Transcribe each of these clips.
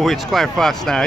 Oh, it's quite fast now.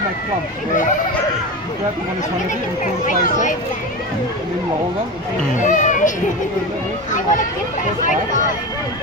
Eee. like clubs where you grab the one in front of you and you put place it and then roll them and then you that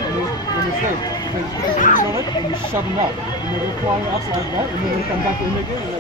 and then when it's dead, you place and you shove them up and they fly up like that and then they come back in again.